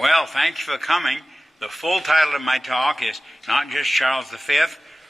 Well, thank you for coming. The full title of my talk is not just Charles V,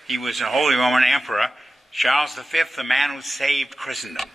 he was a Holy Roman Emperor. Charles V, the man who saved Christendom.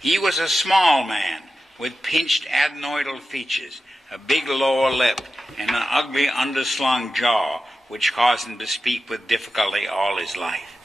He was a small man with pinched adenoidal features, a big lower lip, and an ugly underslung jaw, which caused him to speak with difficulty all his life.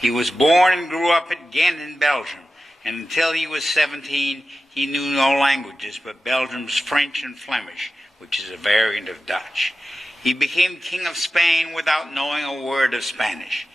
He was born and grew up at Ghent in Belgium, and until he was 17, he knew no languages but Belgium's French and Flemish, which is a variant of Dutch. He became king of Spain without knowing a word of Spanish.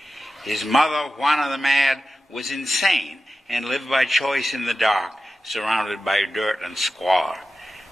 His mother, Juana the Mad, was insane and lived by choice in the dark, surrounded by dirt and squalor.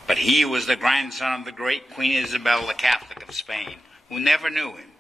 But he was the grandson of the great Queen Isabel the Catholic of Spain, who never knew him,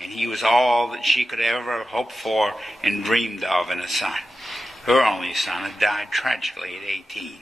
and he was all that she could ever hoped for and dreamed of in a son. Her only son had died tragically at 18.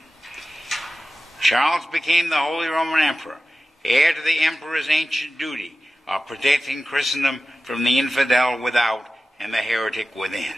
Charles became the Holy Roman Emperor, heir to the emperor's ancient duty of protecting Christendom from the infidel without and the heretic within.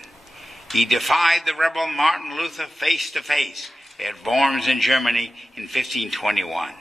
He defied the rebel Martin Luther face to face at Worms in Germany in 1521.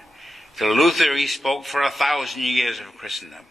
To Luther he spoke for a thousand years of Christendom,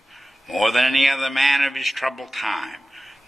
more than any other man of his troubled time,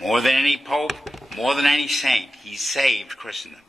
more than any pope, more than any saint, he saved Christendom.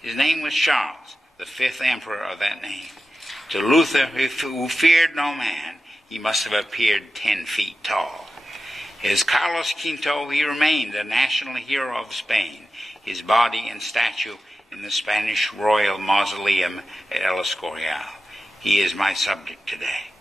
His name was Charles, the fifth emperor of that name. To Luther, who feared no man, he must have appeared ten feet tall. As Carlos Quinto, he remained the national hero of Spain, his body and statue in the Spanish royal mausoleum at El Escorial. He is my subject today.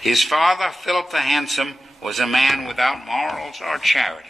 His father, Philip the Handsome, was a man without morals or charity.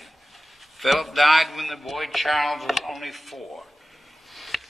Philip died when the boy Charles was only four,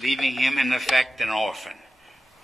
leaving him in effect an orphan.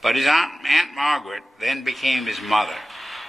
But his aunt, Aunt Margaret then became his mother.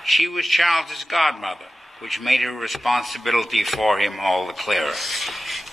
She was Charles's godmother, which made her responsibility for him all the clearer.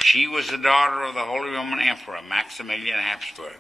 She was the daughter of the Holy Roman Emperor Maximilian Habsburg.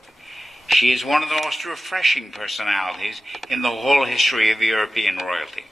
She is one of the most refreshing personalities in the whole history of European royalty.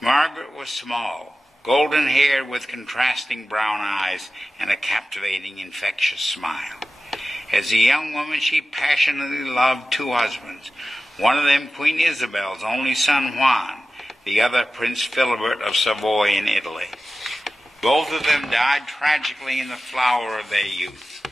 Margaret was small, golden haired with contrasting brown eyes and a captivating, infectious smile. As a young woman, she passionately loved two husbands, one of them Queen Isabel's only son Juan, the other Prince Philibert of Savoy in Italy. Both of them died tragically in the flower of their youth.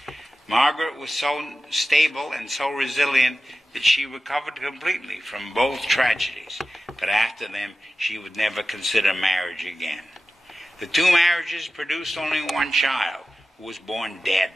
Margaret was so stable and so resilient that she recovered completely from both tragedies, but after them she would never consider marriage again. The two marriages produced only one child, who was born dead.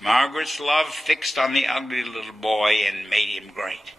Margaret's love fixed on the ugly little boy and made him great.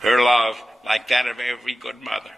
Her love, like that of every good mother,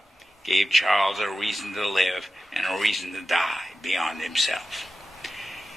gave Charles a reason to live and a reason to die beyond himself.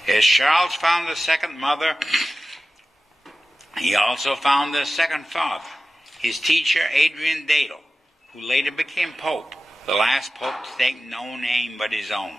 As Charles found a second mother, he also found a second father, his teacher Adrian Dedel, who later became Pope, the last Pope to take no name but his own.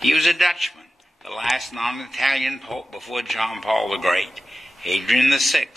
He was a Dutchman, the last non-Italian Pope before John Paul the Great, Adrian VI,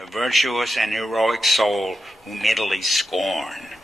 a virtuous and heroic soul whom Italy scorned.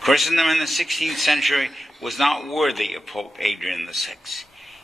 Christendom in the 16th century was not worthy of Pope Adrian VI.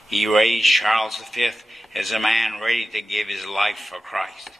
He raised Charles V as a man ready to give his life for Christ.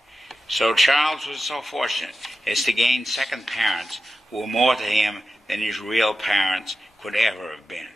So Charles was so fortunate as to gain second parents who were more to him than his real parents could ever have been.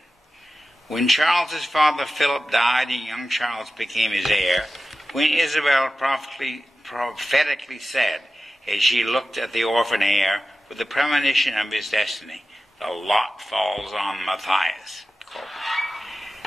When Charles's father Philip died and young Charles became his heir, Queen Isabel prophetically said, as she looked at the orphan heir with the premonition of his destiny, the lot falls on Matthias.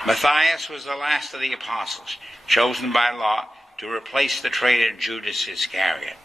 Matthias was the last of the apostles, chosen by Lot to replace the traitor Judas Iscariot.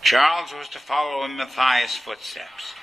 Charles was to follow in Matthias' footsteps.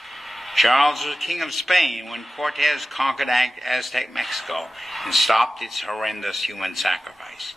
Charles was king of Spain when Cortez conquered Aztec Mexico and stopped its horrendous human sacrifice.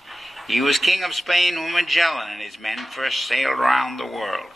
He was king of Spain when Magellan and his men first sailed around the world,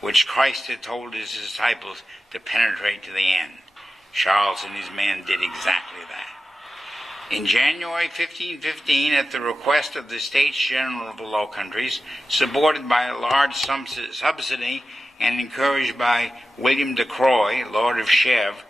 which Christ had told his disciples to penetrate to the end. Charles and his men did exactly that. In January 1515, at the request of the States General of the Low Countries, supported by a large subsidy and encouraged by William de Croy, Lord of Chièvres,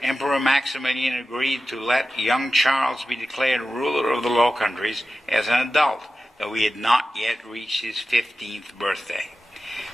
Emperor Maximilian agreed to let young Charles be declared ruler of the Low Countries as an adult, though he had not yet reached his 15th birthday.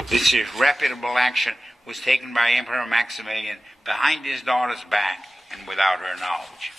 This disreputable action was taken by Emperor Maximilian behind his daughter's back and without her knowledge.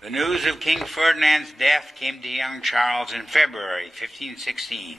The news of King Ferdinand's death came to young Charles in February 1516,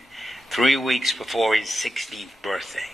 three weeks before his 16th birthday.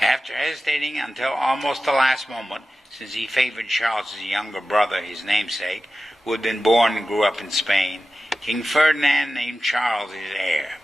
After hesitating until almost the last moment, since he favored Charles's younger brother, his namesake, who had been born and grew up in Spain, King Ferdinand named Charles his heir.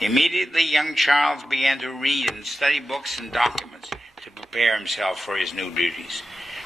Immediately, young Charles began to read and study books and documents to prepare himself for his new duties.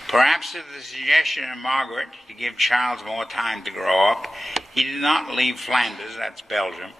Perhaps at the suggestion of Margaret to give Charles more time to grow up, he did not leave Flanders, that's Belgium,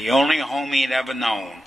the only home he had ever known,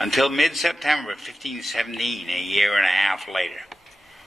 until mid September 1517, a year and a half later.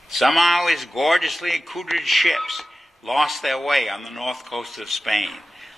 Somehow his gorgeously accoutred ships lost their way on the north coast of Spain,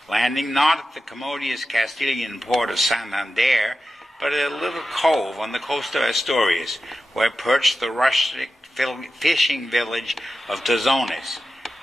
landing not at the commodious Castilian port of Santander, but at a little cove on the coast of Asturias, where perched the rustic fishing village of Tazones,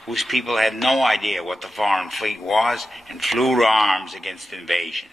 whose people had no idea what the foreign fleet was and flew to arms against invasion.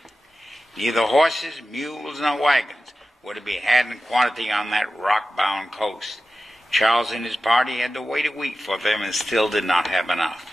Neither horses, mules, nor wagons were to be had in quantity on that rock-bound coast. Charles and his party had to wait a week for them and still did not have enough.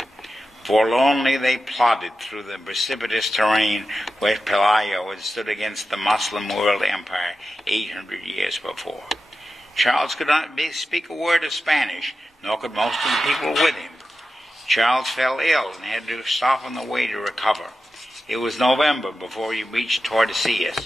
Forlornly they plodded through the precipitous terrain where Pelayo had stood against the Moslem world empire 800 years before. Charles could not speak a word of Spanish, nor could most of the people with him. Charles fell ill and had to stop on the way to recover. It was November before he reached Tordesillas,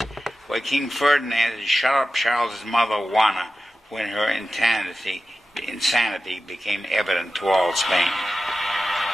where King Ferdinand had shut up Charles's mother Juana when her insanity, insanity became evident to all Spain.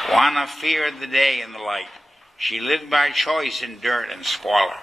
Juana feared the day and the light. She lived by choice in dirt and squalor.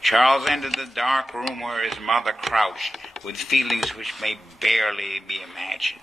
Charles entered the dark room where his mother crouched, with feelings which may barely be imagined.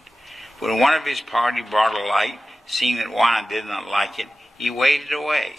When one of his party brought a light, seeing that Juana did not like it, he waved it away.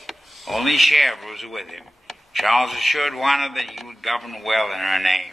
Only Chèvre was with him. Charles assured Juana that he would govern well in her name.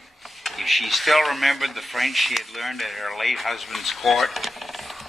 If she still remembered the French she had learned at her late husband's court,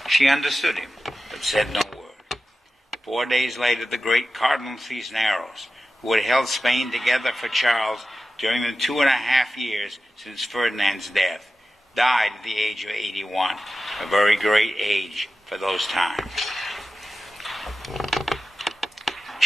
she understood him, but said no word. Four days later, the great Cardinal Cisneros, who had held Spain together for Charles during the two and a half years since Ferdinand's death, died at the age of 81, a very great age for those times.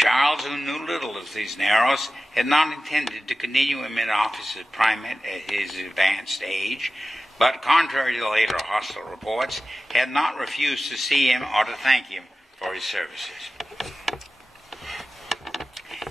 Charles, who knew little of these narrows, had not intended to continue him in office as primate at his advanced age, but contrary to later hostile reports, had not refused to see him or to thank him for his services.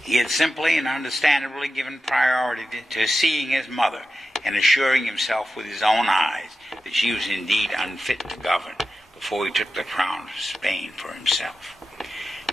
He had simply and understandably given priority to seeing his mother and assuring himself with his own eyes that she was indeed unfit to govern before he took the crown of Spain for himself.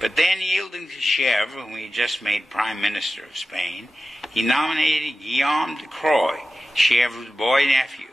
But then, yielding to Chèvre, whom he had just made Prime Minister of Spain, he nominated Guillaume de Croy, Chèvre's boy nephew,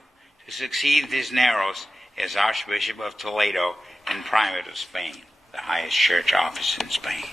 to succeed Cisneros as Archbishop of Toledo and Primate of Spain, the highest church office in Spain.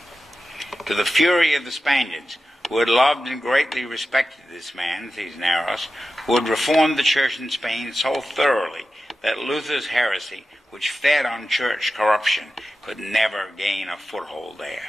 To the fury of the Spaniards, who had loved and greatly respected this man, Cisneros, who had reformed the church in Spain so thoroughly that Luther's heresy which fed on church corruption, could never gain a foothold there.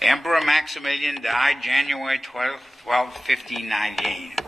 Emperor Maximilian died January 12, 12 1598.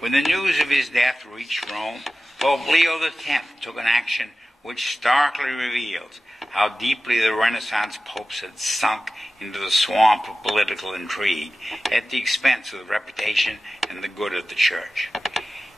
When the news of his death reached Rome, Pope Leo X took an action which starkly reveals how deeply the Renaissance popes had sunk into the swamp of political intrigue at the expense of the reputation and the good of the Church.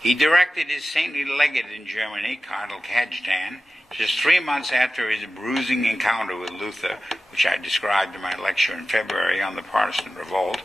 He directed his saintly legate in Germany, Cardinal Cajetan, just three months after his bruising encounter with Luther, which I described in my lecture in February on the Protestant revolt,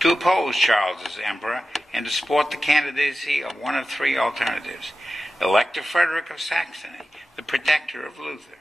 to oppose Charles as emperor and to support the candidacy of one of three alternatives Elector Frederick of Saxony, the protector of Luther,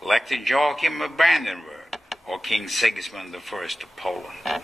elector Joachim of Brandenburg, or King Sigismund I of Poland.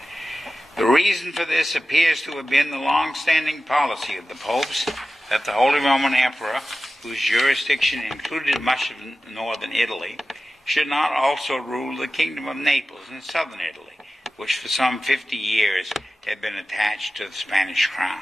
The reason for this appears to have been the long standing policy of the popes that the Holy Roman Emperor whose jurisdiction included much of northern Italy, should not also rule the kingdom of Naples in southern Italy, which for some fifty years had been attached to the Spanish crown.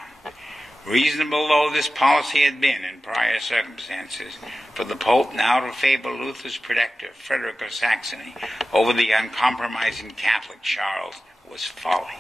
Reasonable though this policy had been in prior circumstances, for the Pope now to favor Luther's protector, Frederick of Saxony, over the uncompromising Catholic Charles was folly.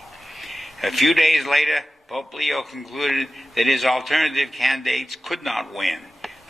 A few days later, Pope Leo concluded that his alternative candidates could not win,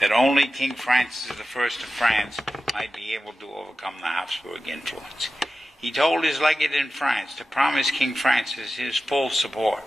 that only King Francis I of France might be able to overcome the Habsburg influence. He told his legate in France to promise King Francis his full support,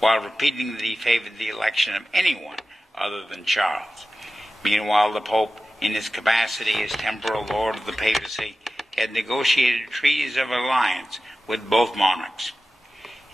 while repeating that he favored the election of anyone other than Charles. Meanwhile, the Pope, in his capacity as temporal lord of the papacy, had negotiated treaties of alliance with both monarchs.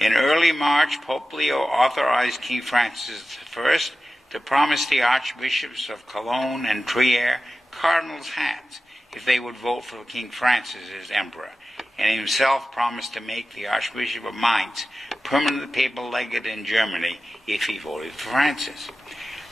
In early March, Pope Leo authorized King Francis I to promise the archbishops of Cologne and Trier cardinals' hats if they would vote for King Francis as emperor, and himself promised to make the Archbishop of Mainz permanent papal legate in Germany if he voted for Francis.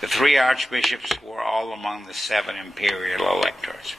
The three archbishops were all among the seven imperial electors.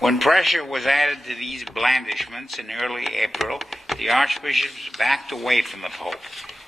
When pressure was added to these blandishments in early April, the archbishops backed away from the Pope,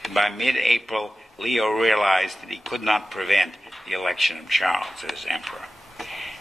and by mid April, Leo realized that he could not prevent the election of Charles as emperor.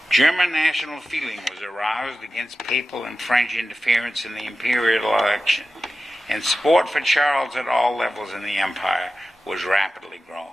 German national feeling was aroused against papal and French interference in the imperial election, and support for Charles at all levels in the empire was rapidly growing.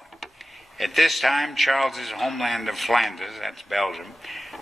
At this time, Charles's homeland of Flanders, that's Belgium,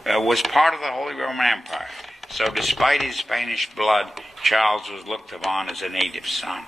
uh, was part of the Holy Roman Empire. So, despite his Spanish blood, Charles was looked upon as a native son.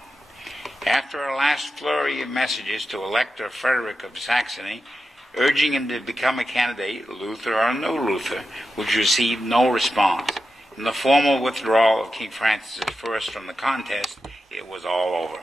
After a last flurry of messages to Elector Frederick of Saxony, urging him to become a candidate, Luther or no Luther, which received no response. In the formal withdrawal of King Francis I from the contest, it was all over.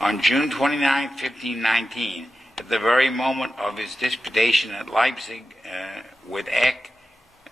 On June 29, 1519, at the very moment of his disputation at Leipzig uh, with Eck,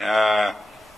uh,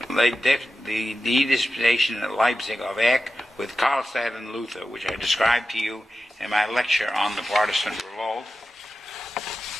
the, the, disputation at Leipzig of Eck with Karlstadt and Luther, which I described to you in my lecture on the Protestant Revolt.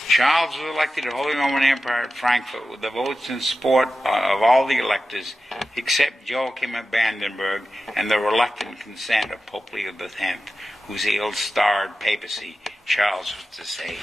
Charles was elected to Holy Roman Empire at Frankfurt with the votes and support of all the electors except Joachim of Brandenburg and the reluctant consent of Pope Leo X, whose ill-starred papacy Charles was to save.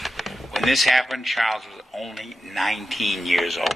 When this happened, Charles was only 19 years old.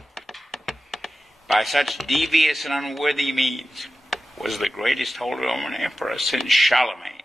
By such devious and unworthy means was the greatest Holy Roman Emperor since Charlemagne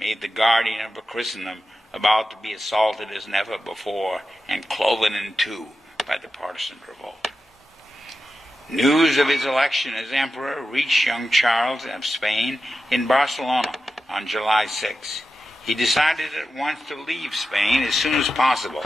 made the guardian of a Christendom about to be assaulted as never before and cloven in two by the Protestant revolt. News of his election as emperor reached young Charles of Spain in Barcelona on July 6. He decided at once to leave Spain as soon as possible,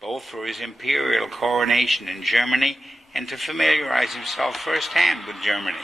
both for his imperial coronation in Germany and to familiarize himself firsthand with Germany,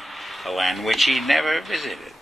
a land which he never visited.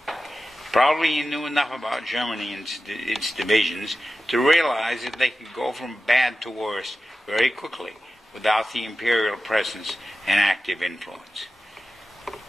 Probably he knew enough about Germany and its divisions to realize that they could go from bad to worse very quickly without the imperial presence and active influence.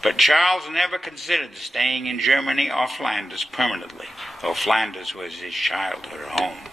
But Charles never considered staying in Germany or Flanders permanently, though Flanders was his childhood home.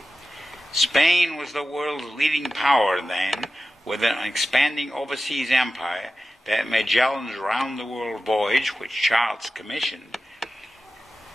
Spain was the world's leading power then, with an expanding overseas empire that Magellan's round the world voyage, which Charles commissioned,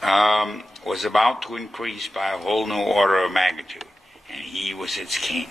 um, was about to increase by a whole new order of magnitude, and he was its king.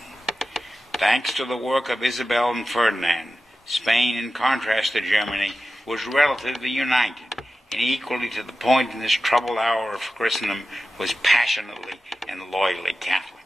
Thanks to the work of Isabel and Ferdinand, Spain, in contrast to Germany, was relatively united, and equally to the point in this troubled hour of Christendom, was passionately and loyally Catholic.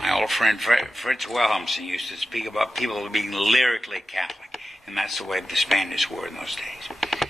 My old friend Fritz Wilhelmsen used to speak about people being lyrically Catholic, and that's the way the Spanish were in those days.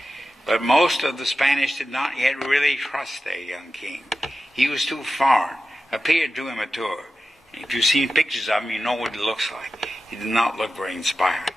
But most of the Spanish did not yet really trust their young king. He was too foreign, appeared too immature. If you've seen pictures of him, you know what he looks like. He did not look very inspiring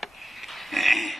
eh.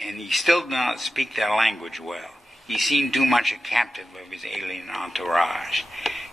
and he still did not speak their language well. He seemed too much a captive of his alien entourage.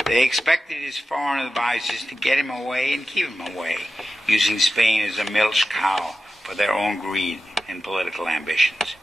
They expected his foreign advisers to get him away and keep him away, using Spain as a milch cow for their own greed and political ambitions.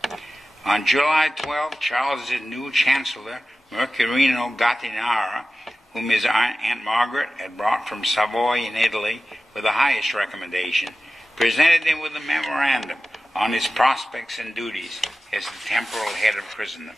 On July 12, Charles's new chancellor, Mercurino Gattinara, whom his Aunt Margaret had brought from Savoy in Italy with the highest recommendation, presented him with a memorandum on his prospects and duties as the temporal head of Christendom,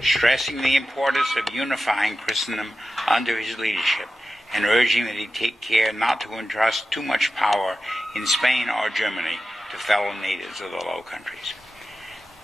stressing the importance of unifying Christendom under his leadership and urging that he take care not to entrust too much power in Spain or Germany to fellow natives of the Low Countries.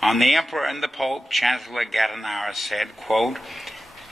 On the Emperor and the Pope, Chancellor Gattinara said, quote,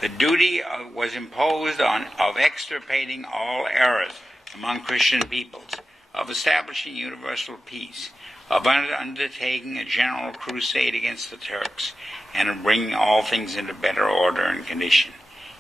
The duty uh, was imposed on of extirpating all errors among Christian peoples, of establishing universal peace, of undertaking a general crusade against the Turks, and of bringing all things into better order and condition.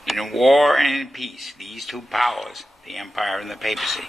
In war and in peace, these two powers, the empire and the papacy,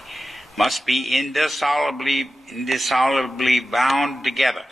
must be indissolubly, indissolubly bound together,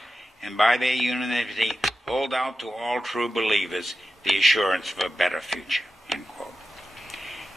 and by their unanimity hold out to all true believers the assurance of a better future.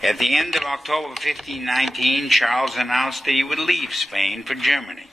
At the end of October 1519, Charles announced that he would leave Spain for Germany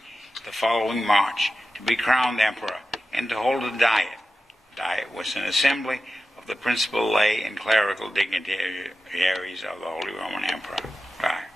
the following March to be crowned emperor and to hold a diet. Diet was an assembly of the principal lay and clerical dignitaries of the Holy Roman Empire. Right.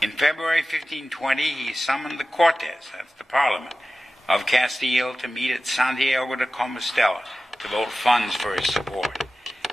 In February 1520, he summoned the Cortes, that's the Parliament, of Castile to meet at Santiago de Compostela to vote funds for his support.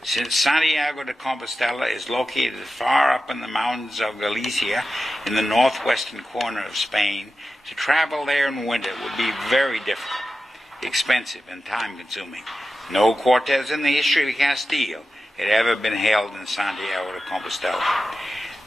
Since Santiago de Compostela is located far up in the mountains of Galicia, in the northwestern corner of Spain, to travel there in winter would be very difficult, expensive, and time consuming. No Cortes in the history of Castile had ever been held in Santiago de Compostela.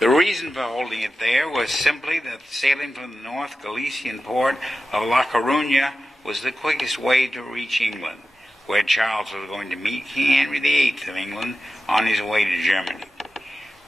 The reason for holding it there was simply that sailing from the North Galician port of La Coruña was the quickest way to reach England where Charles was going to meet King Henry VIII of England on his way to Germany.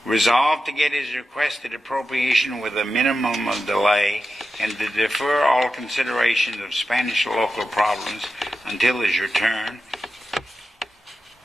Resolved to get his requested appropriation with a minimum of delay and to defer all considerations of Spanish local problems until his return,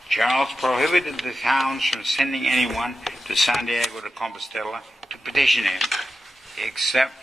Charles prohibited the towns from sending anyone to Santiago de Compostela to petition him, except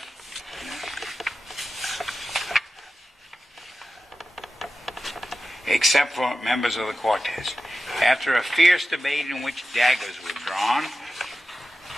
except for members of the Cortes. After a fierce debate in which daggers were drawn,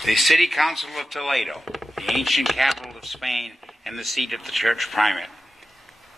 the city council of Toledo, the ancient capital of Spain and the seat of the church primate,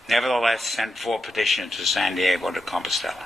nevertheless sent four petitions to Santiago de Compostela.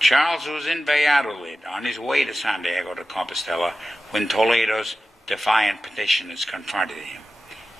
Charles was in Valladolid on his way to Santiago de Compostela when Toledo's defiant petitioners confronted him.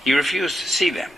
He refused to see them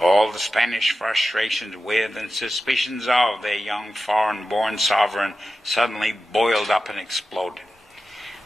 all the Spanish frustrations with and suspicions of their young foreign born sovereign suddenly boiled up and exploded.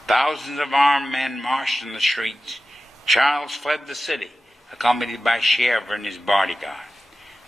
Thousands of armed men marched in the streets. Charles fled the city, accompanied by Chevre and his bodyguard.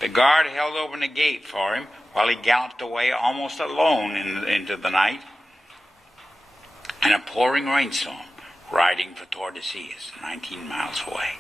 The guard held open a gate for him while he galloped away almost alone in, into the night in a pouring rainstorm, riding for Tordesillas, 19 miles away.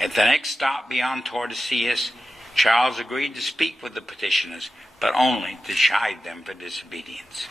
At the next stop beyond Tordesillas, Charles agreed to speak with the petitioners, but only to chide them for disobedience.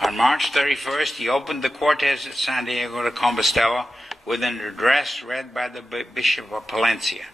On March 31st, he opened the Cortes at Santiago de Compostela with an address read by the Bishop of Palencia,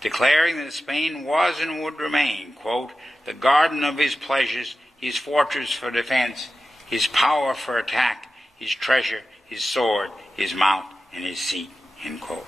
declaring that Spain was and would remain, quote, the garden of his pleasures, his fortress for defense, his power for attack, his treasure, his sword, his mount, and his seat, end quote.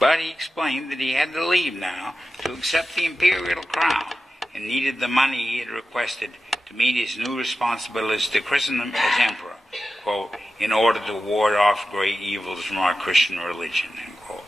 But he explained that he had to leave now to accept the imperial crown and needed the money he had requested to meet his new responsibilities to christen him as emperor, quote, in order to ward off great evils from our Christian religion, quote,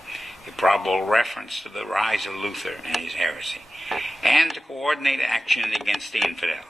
a probable reference to the rise of Luther and his heresy, and to coordinate action against the infidel.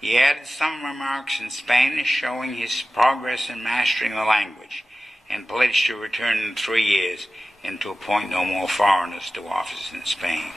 He added some remarks in Spanish showing his progress in mastering the language, and pledged to return in three years and to appoint no more foreigners to office in Spain.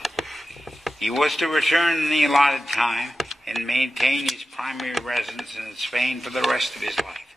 He was to return in the allotted time and maintain his primary residence in Spain for the rest of his life,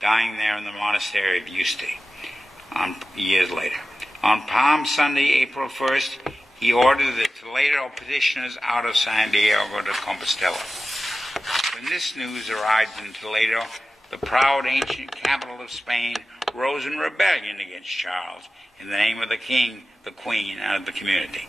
dying there in the monastery of Yuste on, years later. On Palm Sunday, April 1st, he ordered the Toledo petitioners out of Santiago de Compostela. When this news arrived in Toledo, the proud ancient capital of Spain rose in rebellion against Charles in the name of the king, the queen, and of the community.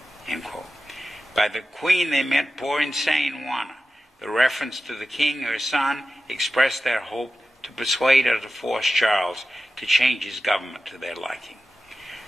By the queen they meant poor insane Juana. The reference to the king, her son, expressed their hope to persuade or to force Charles to change his government to their liking.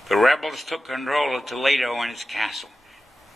The rebels took control of Toledo and its castle.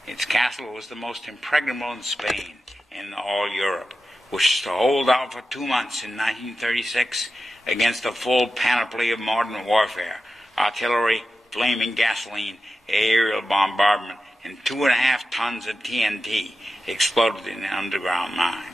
Its castle was the most impregnable in Spain and all Europe, was to hold out for two months in 1936 against the full panoply of modern warfare artillery, flaming gasoline, aerial bombardment, and two and a half tons of TNT exploded in an underground mine.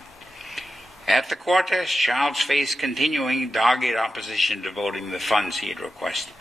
At the Cortes, Charles faced continuing dogged opposition to voting the funds he had requested.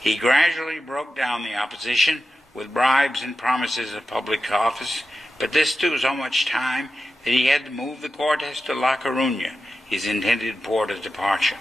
He gradually broke down the opposition with bribes and promises of public office, but this took so much time that he had to move the Cortes to La Coruña, his intended port of departure.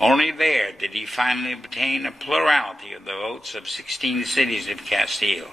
Only there did he finally obtain a plurality of the votes of 16 cities of Castile,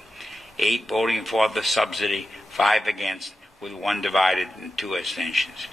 eight voting for the subsidy, five against, with one divided and two abstentions.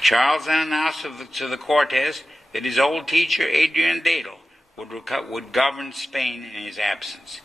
Charles announced to the, Cortes that his old teacher, Adrian Dedel, would, would govern Spain in his absence.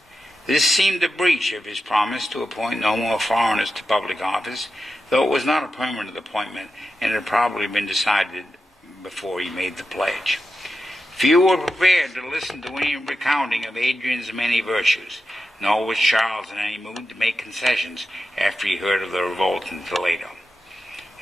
This seemed a breach of his promise to appoint no more foreigners to public office, though it was not a permanent appointment and had probably been decided before he made the pledge. Few were prepared to listen to any recounting of Adrian's many virtues, nor was Charles in any mood to make concessions after he heard of the revolt in Toledo.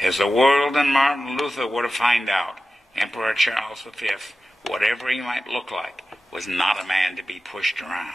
As the world and Martin Luther were to find out, Emperor Charles V, whatever he might look like, was not a man to be pushed around.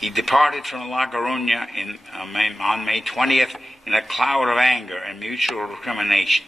He departed from La Coruña in, uh, on May 20th in a cloud of anger and mutual recrimination,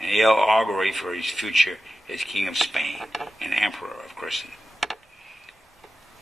and ill augury for his future as King of Spain and Emperor of Christendom.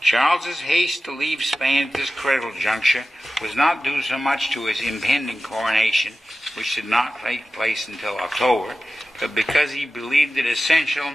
Charles's haste to leave Spain at this critical juncture was not due so much to his impending coronation, which did not take place until October, but because he believed it essential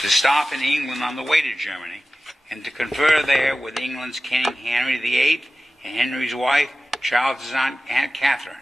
to stop in England on the way to Germany and to confer there with England's King Henry VIII and Henry's wife, Charles's aunt, Catherine,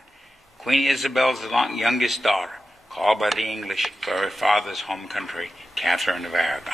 Queen Isabel's youngest daughter, called by the English for her father's home country, Catherine of Aragon.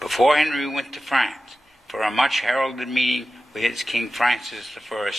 Before Henry went to France for a much heralded meeting with his King Francis I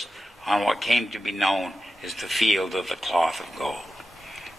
on what came to be known as the Field of the Cloth of Gold.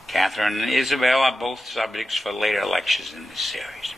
Catherine and Isabel are both subjects for later lectures in this series.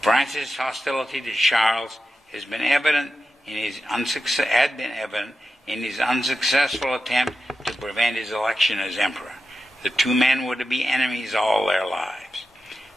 Francis' hostility to Charles has been evident in his unsuccess- had been evident in his unsuccessful attempt to prevent his election as emperor. The two men were to be enemies all their lives.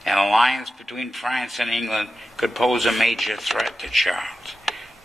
An alliance between France and England could pose a major threat to Charles.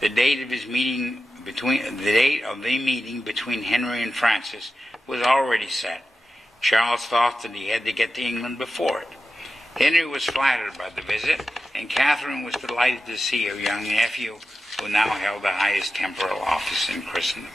The date of his meeting between the date of the meeting between Henry and Francis was already set. Charles thought that he had to get to England before it. Henry was flattered by the visit, and Catherine was delighted to see her young nephew, who now held the highest temporal office in Christendom.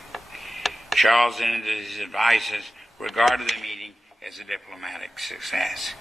Charles and his advisers regarded the meeting as a diplomatic success.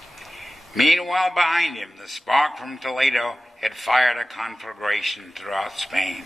Meanwhile, behind him, the spark from Toledo had fired a conflagration throughout Spain.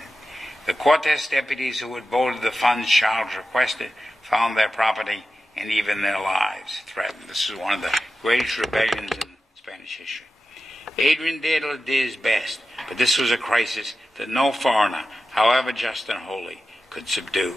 The Cortes deputies who had voted the funds Charles requested found their property and even their lives threatened. This is one of the greatest rebellions in Spanish history. Adrian did his best, but this was a crisis that no foreigner, however just and holy, could subdue.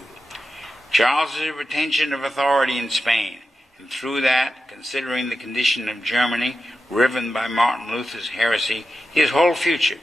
Charles's retention of authority in Spain, and through that, considering the condition of Germany, riven by Martin Luther's heresy, his whole future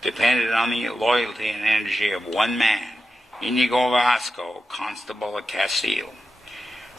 depended on the loyalty and energy of one man, Inigo Velasco, Constable of Castile.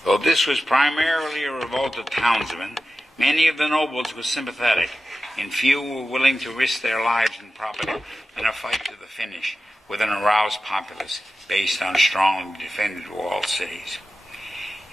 Though this was primarily a revolt of townsmen, many of the nobles were sympathetic, and few were willing to risk their lives and property in a fight to the finish with an aroused populace based on strongly defended walled cities.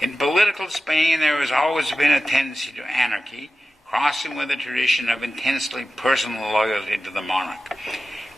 In political Spain, there has always been a tendency to anarchy, crossing with a tradition of intensely personal loyalty to the monarch.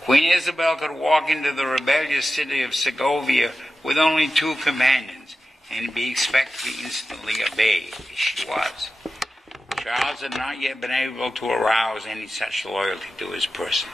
Queen Isabel could walk into the rebellious city of Segovia with only two companions and be expected to instantly obeyed, as she was. Charles had not yet been able to arouse any such loyalty to his person,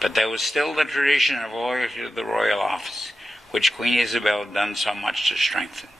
but there was still the tradition of loyalty to the royal office, which Queen Isabel had done so much to strengthen.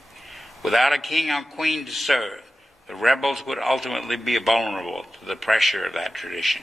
Without a king or queen to serve, the rebels would ultimately be vulnerable to the pressure of that tradition.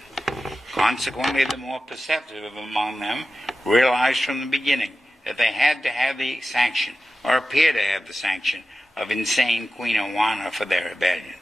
Consequently, the more perceptive among them realized from the beginning that they had to have the sanction, or appear to have the sanction, of insane Queen Juana for their rebellion,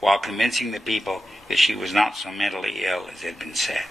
while convincing the people that she was not so mentally ill as had been said.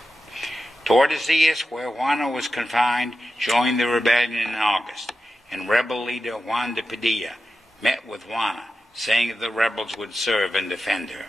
Tordesillas, where Juana was confined, joined the rebellion in August, and rebel leader Juan de Padilla met with Juana, saying that the rebels would serve and defend her.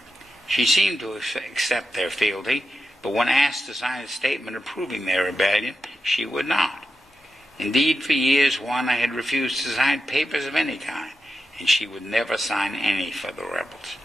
She seemed to accept their fealty, but when asked to sign a statement approving their rebellion, she would not. Indeed, for years Juana had refused to sign papers of any kind, and she would never sign any for the rebels.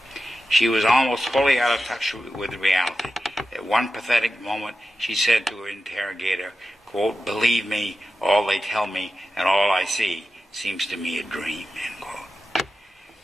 She was almost fully out of touch with reality. At one pathetic moment, she said to her interrogator, quote, Believe me, all they tell me and all I see seems to me a dream, end quote.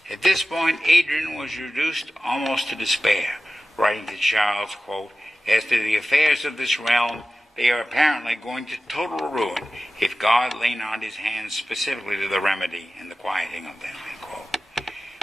At this point, Adrian was reduced almost to despair, writing to Charles, quote, As to the affairs of this realm, they are apparently going to total ruin if God lay not his hands specifically to the remedy and the quieting of them.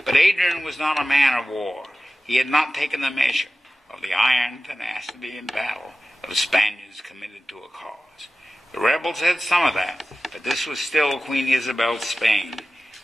But Adrian was not a man of war. He had not taken the measure of the iron tenacity in battle of Spaniards committed to a cause. The rebels had some of that, but this was still Queen Isabel's Spain.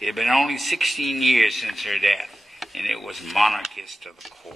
It had been only 16 years since her death, and it was monarchist to the core.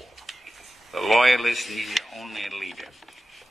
The loyalists needed only a leader.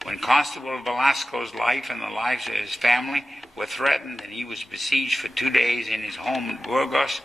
When Constable Velasco's life and the lives of his family were threatened and he was besieged for two days in his home in Burgos,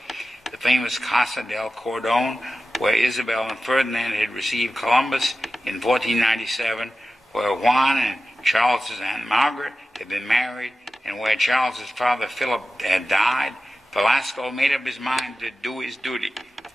the famous Casa del Cordon, where Isabel and Ferdinand had received Columbus in 1497, where Juan and Charles's Aunt Margaret had been married, and where Charles's father Philip had died, Velasco made up his mind to do his duty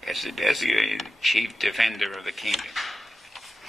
as the designated chief defender of the kingdom.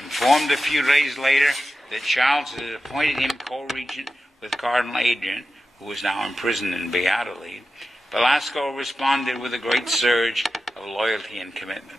Informed a few days later that Charles had appointed him co-regent with Cardinal Adrian, who was now imprisoned in Valladolid, Velasco responded with a great surge of loyalty and commitment.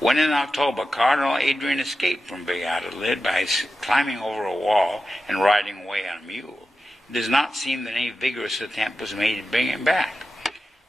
When in October Cardinal Adrian escaped from Valladolid by climbing over a wall and riding away on a mule, it does not seem that any vigorous attempt was made to bring him back.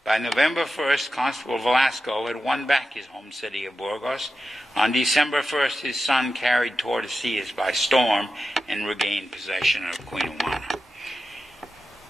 By November 1st, Constable Velasco had won back his home city of Burgos. On December 1st, his son carried Tordesillas by storm and regained possession of Queen Juana.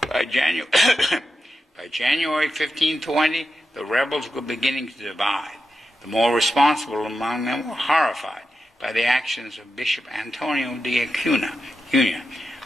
By January, by January 1520, the rebels were beginning to divide. The more responsible among them were horrified by the actions of Bishop Antonio de Acuna,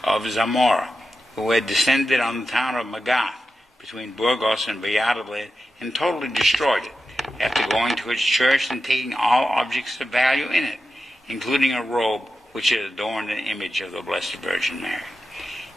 of Zamora, who had descended on the town of Magaz between Burgos and Valladolid and totally destroyed it after going to its church and taking all objects of value in it, including a robe which had adorned an image of the Blessed Virgin Mary.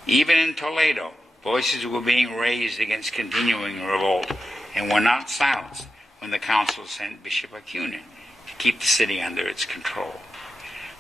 Even in Toledo, voices were being raised against continuing revolt and were not silenced when the council sent Bishop Acuna to keep the city under its control.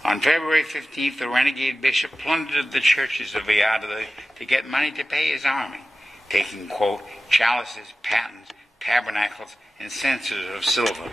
On February 15th, the renegade bishop plundered the churches of Valladolid to get money to pay his army taking, quote, chalices, patens, tabernacles, and censers of silver,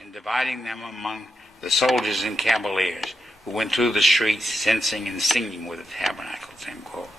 and dividing them among the soldiers and cavaliers who went through the streets censing and singing with the tabernacles, end quote.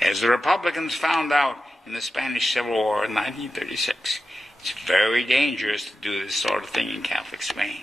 As the Republicans found out in the Spanish Civil War in 1936, it's very dangerous to do this sort of thing in Catholic Spain.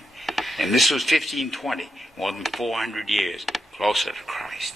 And this was 1520, more than 400 years closer to Christ.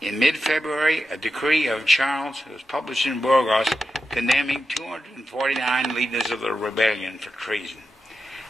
In mid-February, a decree of Charles was published in Burgos condemning 249 leaders of the rebellion for treason.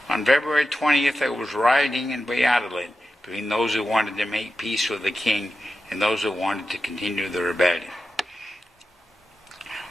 On February 20th, there was rioting in Valladolid between those who wanted to make peace with the king and those who wanted to continue the rebellion.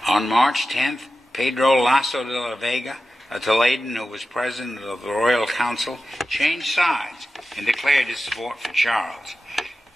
On March 10th, Pedro Lasso de la Vega, a Toledan who was president of the Royal Council, changed sides and declared his support for Charles.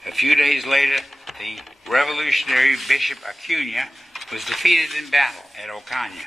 A few days later, the revolutionary Bishop Acuna was defeated in battle at Ocaña,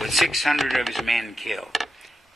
with 600 of his men killed.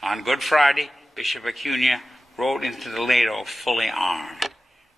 On Good Friday, Bishop Acuna rode into Toledo fully armed.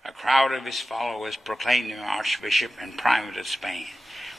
A crowd of his followers proclaimed him Archbishop and Primate of Spain,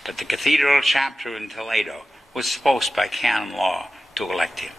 but the cathedral chapter in Toledo was supposed by canon law to elect him.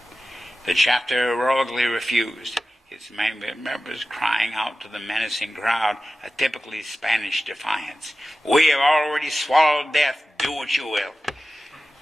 The chapter heroically refused, its members crying out to the menacing crowd a typically Spanish defiance. We have already swallowed death. Do what you will.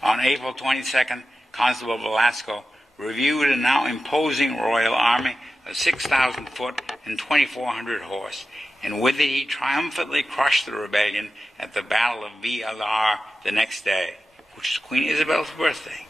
On April 22nd, Constable Velasco reviewed a now imposing royal army of 6,000 foot and 2,400 horse, and with it he triumphantly crushed the rebellion at the Battle of Villalar the next day, which is Queen Isabel's birthday,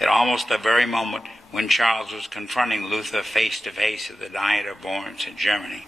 at almost the very moment when Charles was confronting Luther face to face at the Diet of Worms in Germany,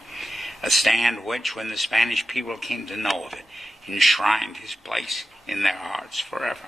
a stand which, when the Spanish people came to know of it, enshrined his place in their hearts forever.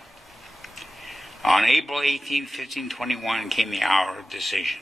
On April 18, 1521, came the hour of decision.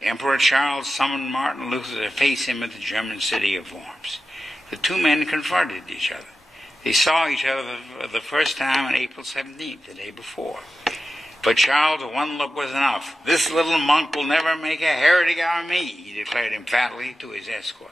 Emperor Charles summoned Martin Luther to face him at the German city of Worms. The two men confronted each other. They saw each other for the first time on April 17th, the day before. But Charles, one look was enough. This little monk will never make a heretic out of me, he declared emphatically to his escort.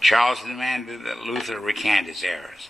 Charles demanded that Luther recant his errors.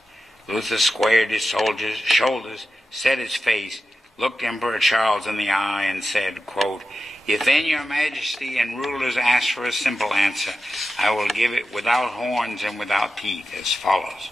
Luther squared his soldiers, shoulders, set his face, looked Emperor Charles in the eye, and said, quote, If then your majesty and rulers ask for a simple answer, I will give it without horns and without teeth, as follows.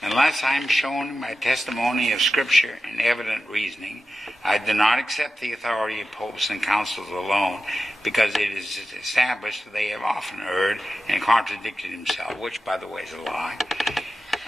Unless I am shown by testimony of Scripture and evident reasoning, I do not accept the authority of popes and councils alone, because it is established that they have often erred and contradicted themselves, which, by the way, is a lie.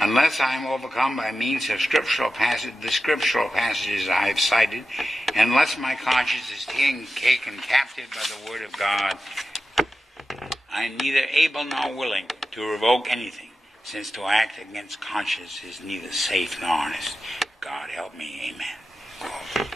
Unless I am overcome by means of scriptural passage, the scriptural passages I have cited, unless my conscience is taken captive by the word of God, I am neither able nor willing to revoke anything since to act against conscience is neither safe nor honest. God help me, amen.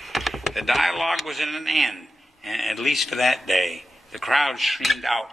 The dialogue was at an end, and at least for that day, the crowd streamed out,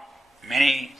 many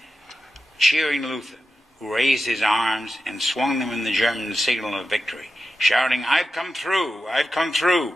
cheering Luther, who raised his arms and swung them in the German signal of victory, shouting, I've come through, I've come through.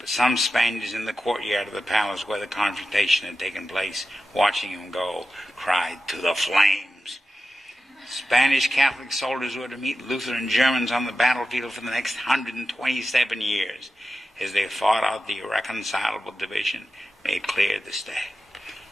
But some Spaniards in the courtyard of the palace where the confrontation had taken place, watching him go, cried, To the flames! Spanish Catholic soldiers were to meet Lutheran Germans on the battlefield for the next 127 years as they fought out the irreconcilable division made clear this day.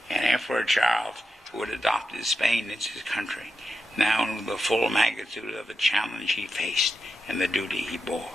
And Emperor Charles, who had adopted Spain as his country, now knew the full magnitude of the challenge he faced and the duty he bore.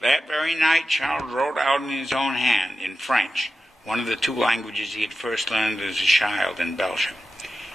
That very night, Charles wrote out in his own hand, in French, one of the two languages he had first learned as a child in Belgium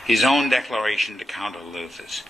his own declaration to counter Luther's.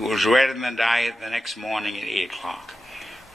It was read in the Diet the next morning at 8 o'clock.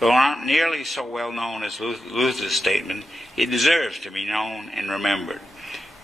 Though not nearly so well known as Luther's statement, it deserves to be known and remembered.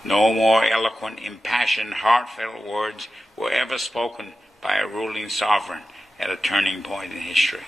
No more eloquent, impassioned, heartfelt words were ever spoken by a ruling sovereign at a turning point in history.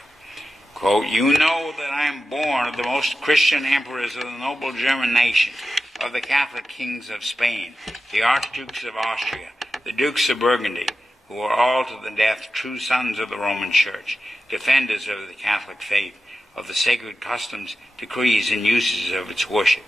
Quote, You know that I am born of the most Christian emperors of the noble German nation, of the Catholic kings of Spain, the archdukes of Austria, the Dukes of Burgundy, who were all to the death true sons of the Roman Church, defenders of the Catholic faith, of the sacred customs, decrees, and uses of its worship,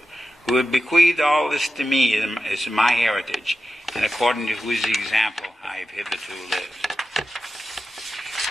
who have bequeathed all this to me as my heritage, and according to whose example I have hitherto lived.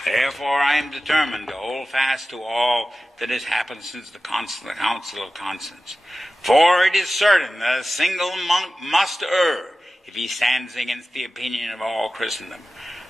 Therefore, I am determined to hold fast to all that has happened since the Council of Constance. For it is certain that a single monk must err if he stands against the opinion of all Christendom.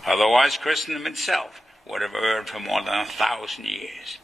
Otherwise, Christendom itself would have erred for more than a thousand years.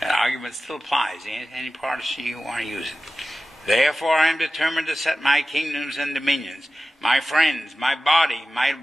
That argument still applies to any partisan you want to use it. Therefore, I am determined to set my kingdoms and dominions, my friends, my body, my,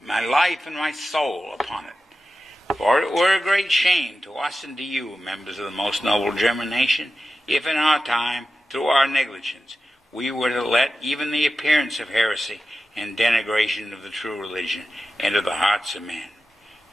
my life, and my soul upon it. For it were a great shame to us and to you, members of the most noble German nation, if in our time, through our negligence, we were to let even the appearance of heresy and denigration of the true religion enter the hearts of men.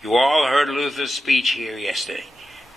You all heard Luther's speech here yesterday.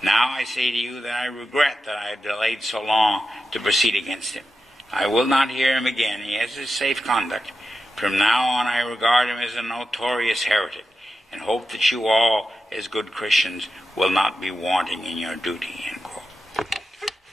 Now I say to you that I regret that I have delayed so long to proceed against him. I will not hear him again. He has his safe conduct. From now on I regard him as a notorious heretic, and hope that you all, as good Christians, will not be wanting in your duty.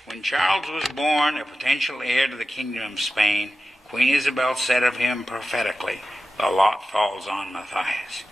When Charles was born, a potential heir to the kingdom of Spain, Queen Isabel said of him prophetically, The lot falls on Matthias.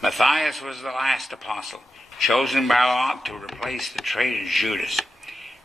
Matthias was the last apostle, chosen by lot to replace the traitor Judas.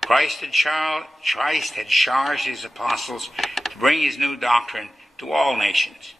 Christ had, char- Christ had charged his apostles to bring his new doctrine to all nations.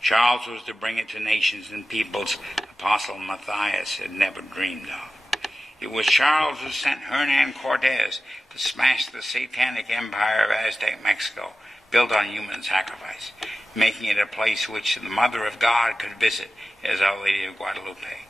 Charles was to bring it to nations and peoples Apostle Matthias had never dreamed of. It was Charles who sent Hernan Cortez to smash the satanic empire of Aztec Mexico, built on human sacrifice, making it a place which the Mother of God could visit as Our Lady of Guadalupe.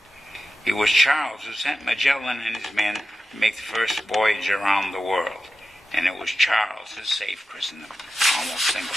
It was Charles who sent Magellan and his men to make the first voyage around the world, and it was Charles who saved Christendom, almost single.